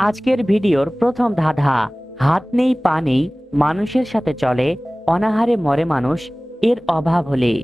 আজকের ভিডিওর প্রথম ধাঁধা, হাত নেই, পা নেই, মানুষের সাথে চলে, অনাহারে মরে মানুষ, এর অভাব হলে।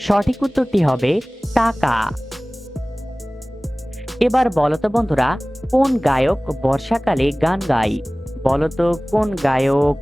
সঠিক উত্তরটি হবে টাকা। এবার বলতো বন্ধুরা, কোন গায়ক বর্ষাকালে গান গায়? বলতো কোন গায়ক?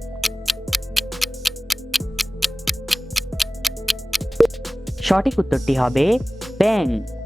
সঠিক উত্তরটি হবে ব্যাং।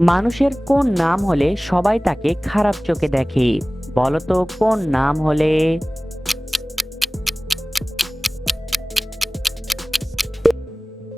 মানুষের কোন নাম হলে সবাই তাকে খারাপ চোখে দেখে? বলতো, কোন নাম হলে?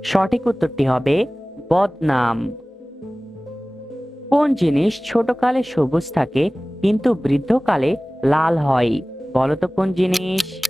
সঠিক উত্তরটি হবে বদনাম। কোন জিনিস ছোটকালে সবুজ থাকে, কিন্তু বৃদ্ধকালে লাল হয়? বলতো, কোন জিনিস?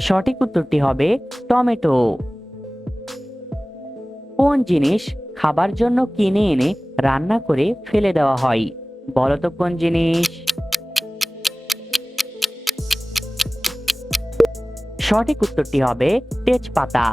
সঠিক উত্তরটি হবে টমেটো। কোন জিনিস খাবার জন্য কিনে এনে রান্না করে ফেলে দেওয়া হয়? বলতো কোন জিনিস? সঠিক উত্তরটি হবে তেজপাতা।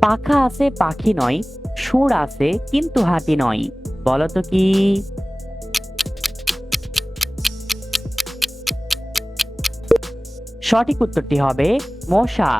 পাখা আছে, পাখি নয় সুর আছে, কিন্তু হাতি নয়। বলতো কি? সঠিক উত্তরটি হবে মশা।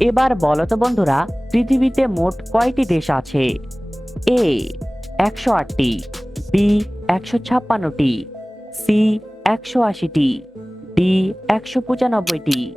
এবার বলতো বন্ধুরা, পৃথিবীতে মোট কয়টি দেশ আছে? এ একশো আটটি বি একশো ছাপ্পান্নটি সি একশো আশিটি ডি একশো পঁচানব্বইটি।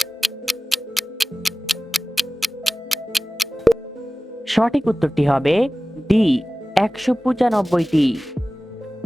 সঠিক উত্তরটি হবে ডি একশো পঁচানব্বইটি।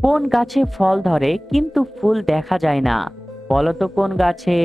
কোন গাছে ফল ধরে কিন্তু ফুল দেখা যায় না? বলতো কোন গাছে?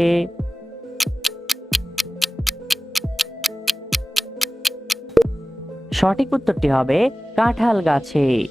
সঠিক উত্তরটি হবে কাঁঠাল গাছে।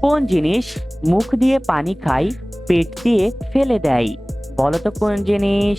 কোন জিনিস মুখ দিয়ে পানি খায়, পেট দিয়ে ফেলে দেয়? বলতো কোন জিনিস?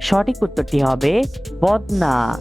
সঠিক উত্তরটি হবে বদনা।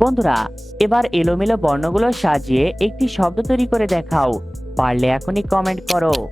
বন্ধুরা, এবার এলোমেলো বর্ণগুলো সাজিয়ে একটি শব্দ তৈরি করে দেখাও। পারলে এখনই কমেন্ট করো।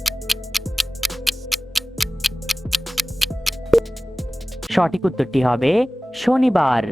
সঠিক উত্তরটি হবে শনিবার।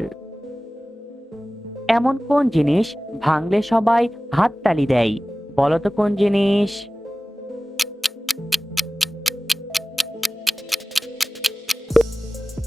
এমন কোন জিনিস ভাঙলে সবাই হাততালি দেয়? বলতো কোন জিনিস?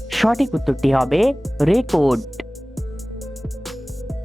সঠিক উত্তরটি হবে রেকর্ড।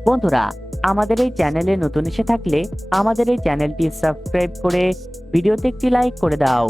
বন্ধুরা, আমাদের এই চ্যানেলে নতুন এসে থাকলে আমাদের এই চ্যানেলটি সাবস্ক্রাইব করে ভিডিওতে একটি লাইক করে দাও।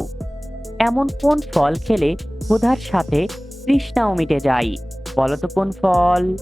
এমন কোন ফল খেলে ক্ষুধার সাথে তৃষ্ণাও মিটে যায়। বলতো কোন ফল?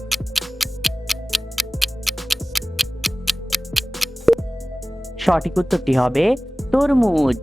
সঠিক উত্তরটি হবে তরমুজ।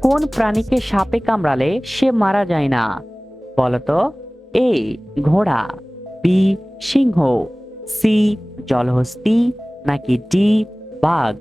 কোন প্রাণীকে সাপে কামড়ালে সে মারা যায় না? বলতো এ, ঘোড়া, বি, সিংহ, সি, জলহস্তি, নাকি ডি, বাঘ?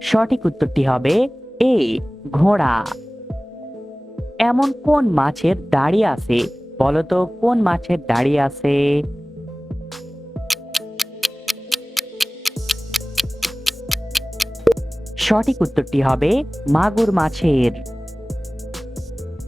সঠিক উত্তরটি হবে এ ঘোড়া। এমন কোন মাছের দাড়ি আছে? বলতো, কোন মাছের দাড়ি আছে? সঠিক উত্তরটি হবে মাগুর মাছের।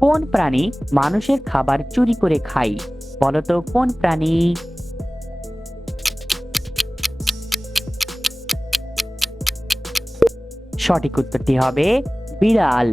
কোন প্রাণী মানুষের খাবার চুরি করে খায়? বলতো, কোন প্রাণী? সঠিক উত্তরটি হবে বিড়াল।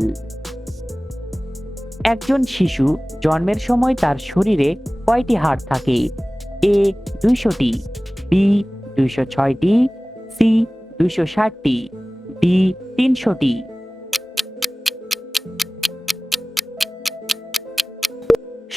একজন শিশু জন্মের সময় তার শরীরে কয়টি হাড় থাকে? এ দুইশোটি, বি দুইশো ছয়টি, সি দুইশো ষাটটি, ডি তিনশোটি।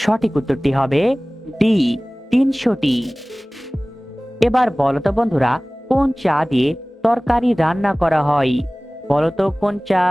সঠিক উত্তরটি হবে ডি তিনশোটি। এবার বলতো বন্ধুরা, কোন চা দিয়ে তরকারি রান্না করা হয়? বলতো, কোন চা?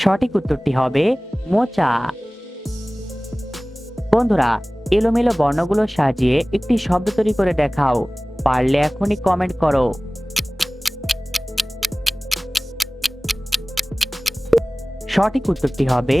সঠিক উত্তরটি হবে, মোচা। বন্ধুরা, এলোমেলো বর্ণগুলো সাজিয়ে একটি শব্দ তৈরি করে দেখাও, পারলে এখনই কমেন্ট করো। সঠিক উত্তরটি হবে,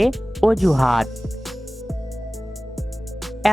অজুহাত।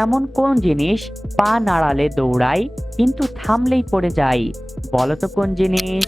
এমন কোন জিনিস পা নাড়ালে দৌড়ায়? কিন্তু থামলেই পড়ে যায় বলো তো কোন জিনিস?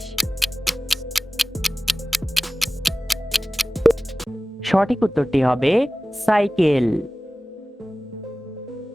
সঠিক উত্তরটি হবে সাইকেল।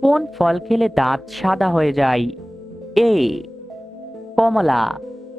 কোন ফল খেলে দাঁত সাদা হয়ে যায়? এ, কমলা,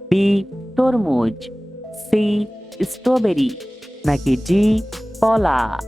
বি, তরমুজ, সি, স্ট্রবেরি, নাকি জি কলা?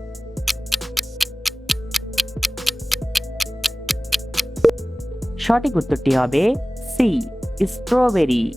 সঠিক উত্তরটি হবে সি স্ট্রবেরি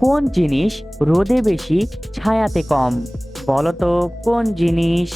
কোন জিনিস রোদে বেশি ছায়াতে কম? বলতো কোন জিনিস?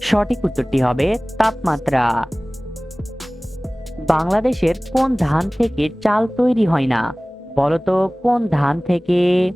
সঠিক উত্তরটি হবে তাপমাত্রা। বাংলাদেশের কোন ধান থেকে চাল তৈরি হয় না? বলতো কোন ধান থেকে?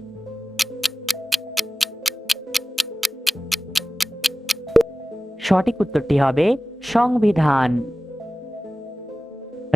সঠিক উত্তরটি হবে সংবিধান।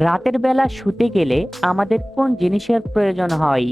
রাতের বেলা শুতে গেলে আমাদের কোন জিনিসের প্রয়োজন হয়?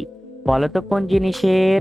বলতো কোন জিনিসের?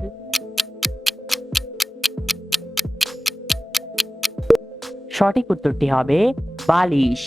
সঠিক উত্তরটি হবে বালিশ।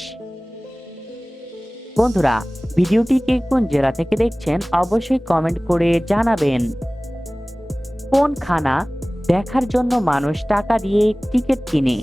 বন্ধুরা ভিডিওটি কে কোন জেলা থেকে দেখছেন অবশ্যই কমেন্ট করে জানাবেন। কোন খানা দেখার জন্য মানুষ টাকা দিয়ে টিকিট কিনে?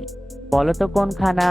বলতো কোন খানা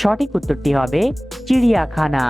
সঠিক উত্তরটি হবে চিড়িয়াখানা।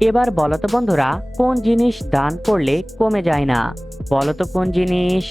এবার বলতো বন্ধুরা, কোন জিনিস দান করলে কমে যায় না? বলতো কোন জিনিস?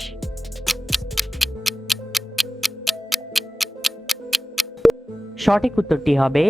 সঠিক উত্তরটি হবে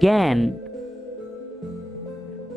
জ্ঞান।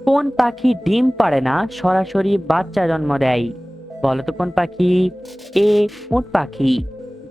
কোন পাখি ডিম পারে না, সরাসরি বাচ্চা জন্ম দেয়? বলতো কোন পাখি? এ, উট পাখি,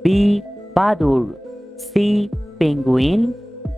বি, বাদুর, সি, পেঙ্গুইন,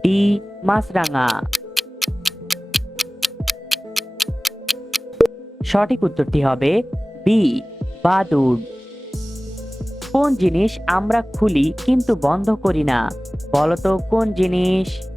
ডি, মাছরাঙা। সঠিক উত্তরটি হবে বি, বাদুর। কোন জিনিস আমরা খুলি কিন্তু বন্ধ করি না? বলতো কোন জিনিস?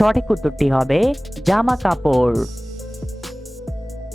সঠিক উত্তরটি হবে জামা কাপড়।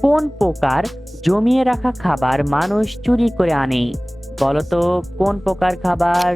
কোন প্রকার জমিয়ে রাখা খাবার মানুষ চুরি করে আনে? বলতো, কোন প্রকার খাবার?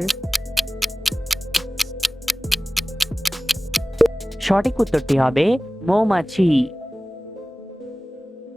সঠিক উত্তরটি হবে মৌমাছি।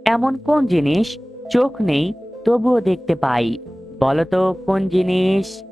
এমন কোন জিনিস চোখ নেই তবুও দেখতে পাই? বলতো, কোন জিনিস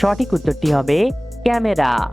সঠিক উত্তরটি হবে ক্যামেরা।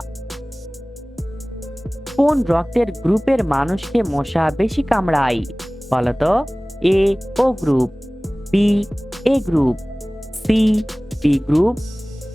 কোন রক্তের গ্রুপের মানুষকে মশা বেশি কামড়ায়? বলতো, A, O group, B, A group, C, B group,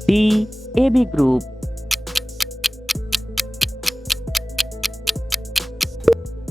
D, A, B group.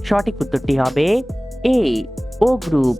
সঠিক উত্তরটি হবে এ, ও গ্রুপ।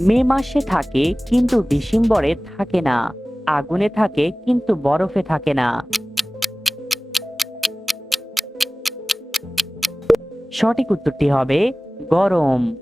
মে মাসে থাকে কিন্তু ডিসেম্বরে থাকে না। আগুনে থাকে কিন্তু বরফে থাকে না। সঠিক উত্তরটি হবে গরম।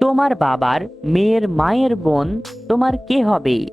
তোমার বাবার মেয়ের মায়ের বোন তোমার কে হবে?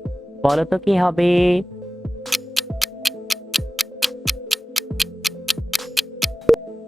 বলো তো কে হবে?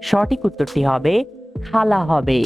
সঠিক উত্তরটি হবে খালা হবে।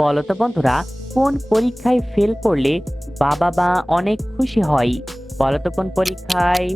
বলতো বন্ধুরা কোন পরীক্ষায় ফেল করলে বাবা মা অনেক খুশি হয়? বলতো কোন পরীক্ষায়?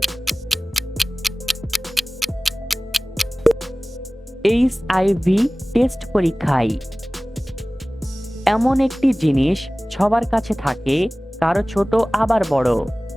এইচ আইভি টেস্ট পরীক্ষায়। এমন একটি জিনিস সবার কাছে থাকে, কারও ছোট আবার বড়।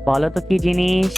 বলতো কি জিনিস?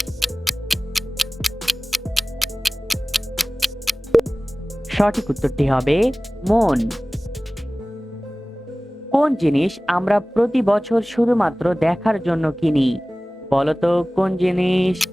সঠিক উত্তরটি হবে মন। কোন জিনিস আমরা প্রতি বছর শুধুমাত্র দেখার জন্য কিনি? বলতো, কোন জিনিস?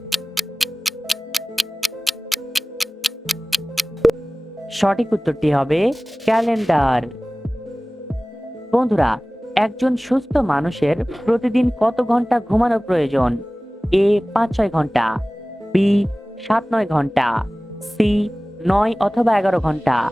সঠিক উত্তরটি হবে ক্যালেন্ডার। বন্ধুরা, একজন সুস্থ মানুষের প্রতিদিন কত ঘণ্টা ঘুমানো প্রয়োজন? এ, পাঁচ, ছয় ঘণ্টা, বি, সাত, নয় ঘণ্টা, সি, নয় অথবা এগারো ঘণ্টা,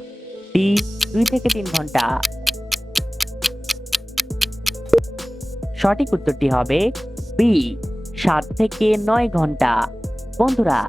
ডি, দুই থেকে তিন ঘণ্টা। সঠিক উত্তরটি হবে বি, সাত থেকে নয় ঘণ্টা। বন্ধুরা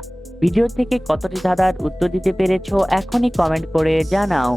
ভিডিও থেকে কতটি ধাঁধার উত্তর দিতে পেরেছ এখনই কমেন্ট করে জানাও।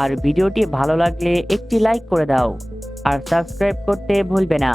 আর ভিডিওটি ভালো লাগলে একটি লাইক করে দাও। আর সাবস্ক্রাইব করতে ভুলবে না।